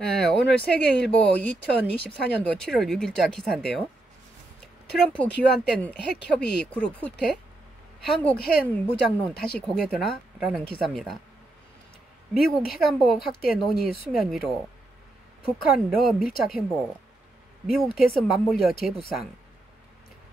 예, 오늘 세계일보 2024년도 7월 6일자 기사인데요. 트럼프 귀환 땐 핵협의 그룹 후퇴? 한국 핵 무장론 다시 고개 드나? 라는 기사입니다. 미국 핵안보 확대 논의 수면 위로 북한 러 밀착 행보 미국 대선 맞물려 재부상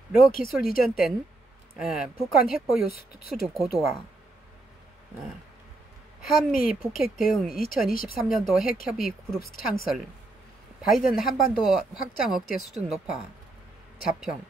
러 기술 이전 땐 에, 북한 핵보유 수, 수준 고도화 에, 한미 북핵 대응 2023년도 핵협의 그룹 창설. 바이든 한반도 확장 억제 수준 높아. 자평.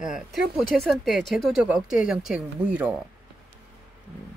에, 트럼프 재선 때 제도적 억제 정책 무위로. 음,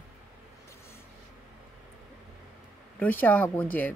러시아하고 이제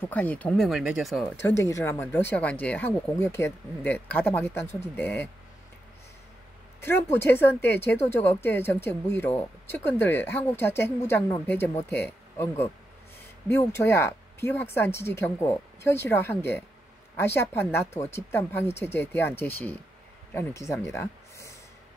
북한이 동맹을 맺어서 전쟁이 일어나면 러시아가 이제 한국 공격했는데 가담하겠다는 소리인데 트럼프 재선 때 제도적 억제 정책 무위로 측근들 한국 자체 핵무장론 배제 못해 언급 미국 조약 비확산 지지 경고 현실화 한계 아시아판 나토 집단 방위 체제에 대한 제시라는 기사입니다.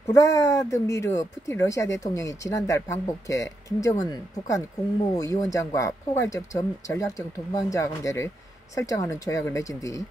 브라드미르 푸틴 러시아 대통령이 지난달 방북해 김정은 북한 국무위원장과 포괄적 점, 전략적 동반자 관계를 설정하는 조약을 맺은 뒤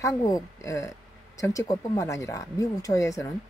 한국 어, 정치권뿐만 아니라 미국 조회에서는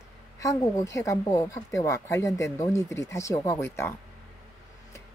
한국의 핵안보 확대와 관련된 논의들이 다시 오가고 있다.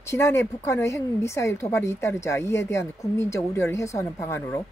지난해 북한의 핵미사일 도발이 잇따르자 이에 대한 국민적 우려를 해소하는 방안으로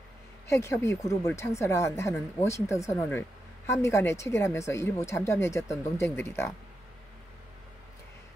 핵협의 그룹을 창설하는 워싱턴 선언을 한미 간에 체결하면서 일부 잠잠해졌던 논쟁들이다.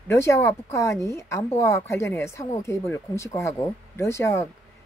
러시아와 북한이 안보와 관련해 상호 개입을 공식화하고 러시아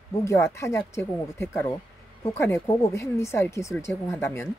무기와 탄약 제공의 대가로 북한의 고급 핵미사일 기술을 제공한다면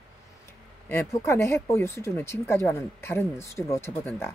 예, 북한의 핵보유 수준은 지금까지와는 다른 수준으로 접어든다.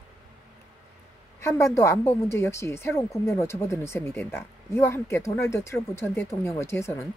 한반도 안보 문제 역시 새로운 국면으로 접어드는 셈이 된다. 이와 함께 도널드 트럼프 전 대통령의 재선은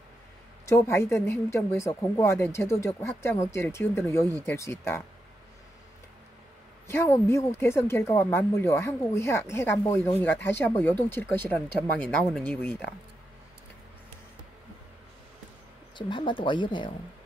조 바이든 행정부에서 공고화된 제도적 확장 억제를 뒤흔드는 요인이 될 수 있다. 향후 미국 대선 결과와 맞물려 한국의 핵, 핵안보의 논의가 다시 한번 요동칠 것이라는 전망이 나오는 이유이다. 지금 한반도가 위험해요.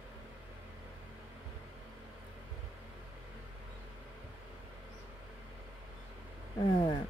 음.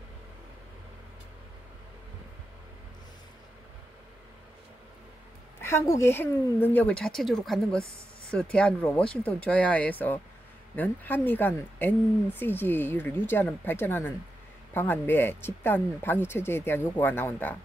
한국이 핵 능력을 자체적으로 갖는 것을 대안으로 워싱턴 조야에서는 한미 간 NCG를 유지하는 발전하는 방안 외에 집단 방위 체제에 대한 요구가 나온다.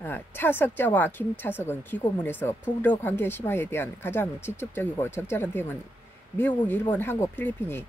아, 차석자와 김차석은 기고문에서 북러 관계 심화에 대한 가장 직접적이고 적절한 대응은 미국, 일본, 한국, 필리핀이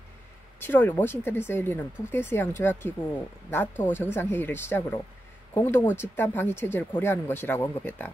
7월 워싱턴에서 열리는 북대서양 조약기구 나토 정상회의를 시작으로 공동의 집단 방위 체제를 고려하는 것이라고 언급했다.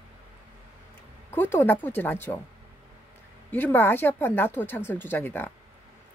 그것도 나쁘진 않죠. 이른바 아시아판 나토 창설 주장이다.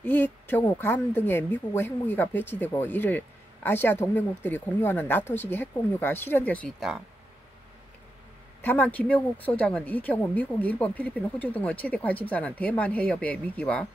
이 경우 감 등에 미국의 핵무기가 배치되고 이를 아시아 동맹국들이 공유하는 나토식의 핵공유가 실현될 수 있다. 다만 김영국 소장은 이 경우 미국, 일본, 필리핀, 호주 등의 최대 관심사는 대만 해협의 위기와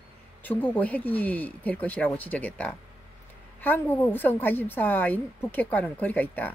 중국의 핵이 될 것이라고 지적했다. 한국의 우선 관심사인 북핵과는 거리가 있다.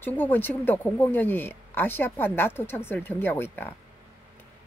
중국은 지금도 공공연히 아시아판 나토 창설을 경계하고 있다.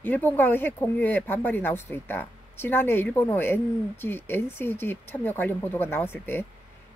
일본과의 핵 공유에 반발이 나올 수도 있다. 지난해 일본의 NG, NCG 참여 관련 보도가 나왔을 때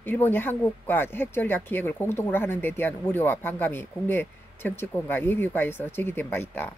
일본이 한국과 핵전략 기획을 공동으로 하는 데 대한 우려와 반감이 국내 정치권과 외교가에서 제기된 바 있다.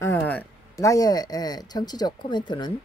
어, 나의 에, 정치적 코멘트는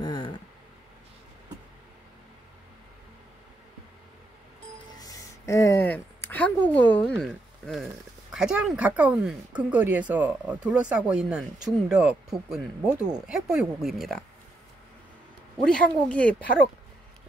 어, 에, 한국은 어, 가장 가까운 근거리에서 어, 둘러싸고 있는 중러 북은 모두 핵보유국입니다. 우리 한국이 바로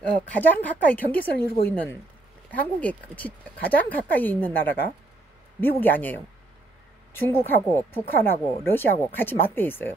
어, 가장 가까이 경계선을 이루고 있는 한국이 가장 가까이 있는 나라가 미국이 아니에요. 중국하고 북한하고 러시아하고 같이 맞대 있어요.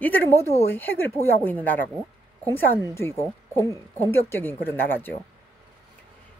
이들은 모두 핵을 보유하고 있는 나라고 공산주의고 공, 공격적인 그런 나라죠.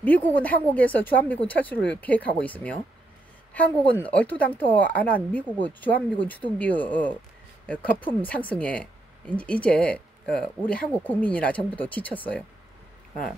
미국은 한국에서 주한미군 철수를 계획하고 있으며 한국은 얼토당토 안 한 미국의 주한미군 주둔비 어, 거품 상승에 이제 어, 우리 한국 국민이나 정부도 지쳤어요. 어,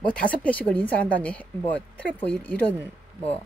뭐 다섯 배씩을 인상한다니 뭐 트럼프 이런 뭐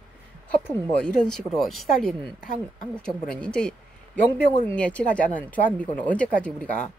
허풍 뭐 이런 식으로 시달린 한, 한국 정부는 이제 용병에 지나지 않은 주한미군은 언제까지 우리가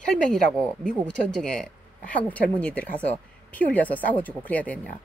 혈맹이라고 미국 전쟁에 한국 젊은이들 가서 피 흘려서 싸워주고 그래야 되냐.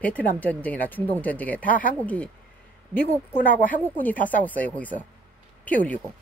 베트남 전쟁이나 중동 전쟁에 다 한국이 미국군하고 한국군이 다 싸웠어요. 거기서 피 흘리고.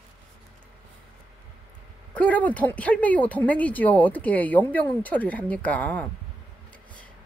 그러면 동, 혈맹이고 동맹이지요. 어떻게 용병 처리를 합니까?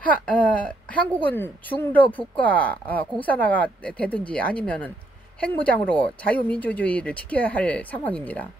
하, 어, 한국은 중러 북과 어, 공산화가 되든지 아니면은 핵무장으로 자유민주주의를 지켜야 할 상황입니다.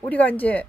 우리가 이제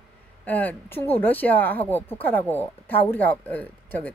어, 중국, 러시아하고 북한하고 다 우리가 어, 저기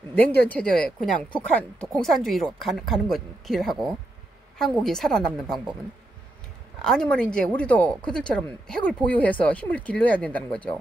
냉전 체제에 그냥 북한 공산주의로 가는, 가는 것 길하고 한국이 살아남는 방법은 아니면 이제 우리도 그들처럼 핵을 보유해서 힘을 길러야 된다는 거죠.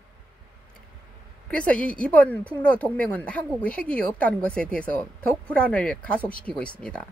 그래서 이, 이번 북러 동맹은 한국의 핵이 없다는 것에 대해서 더욱 불안을 가속시키고 있습니다.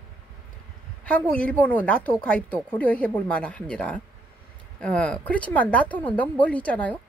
한국, 일본의 나토 가입도 고려해 볼 만합니다. 어, 그렇지만 나토는 너무 멀리 있잖아요.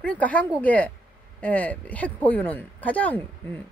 그러니까 한국의 에, 핵 보유는 가장 음,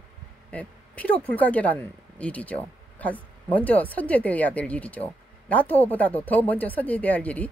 에, 필요 불가결한 일이죠. 가, 먼저 선제되어야 될 일이죠. 나토보다도 더 먼저 선제되어야 할 일이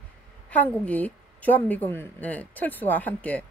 한국이 주한미군 철수와 함께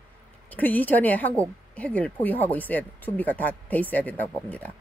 그 이전에 한국 핵을 보유하고 있어야 준비가 다 돼 있어야 된다고 봅니다.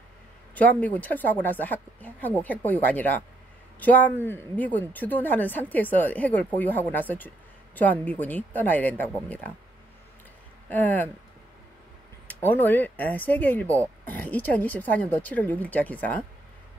주한미군 철수하고 나서 학, 한국 핵 보유가 아니라 주한미군 주둔하는 상태에서 핵을 보유하고 나서 주, 주한미군이 떠나야 된다고 봅니다. 어, 오늘 세계일보 2024년도 7월 6일자 기사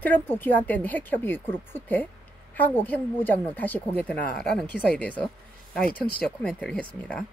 트럼프 기한 땐 핵협의 그룹 후퇴 한국 핵무장론 다시 고개 드나라는 기사에 대해서 나의 정치적 코멘트를 했습니다.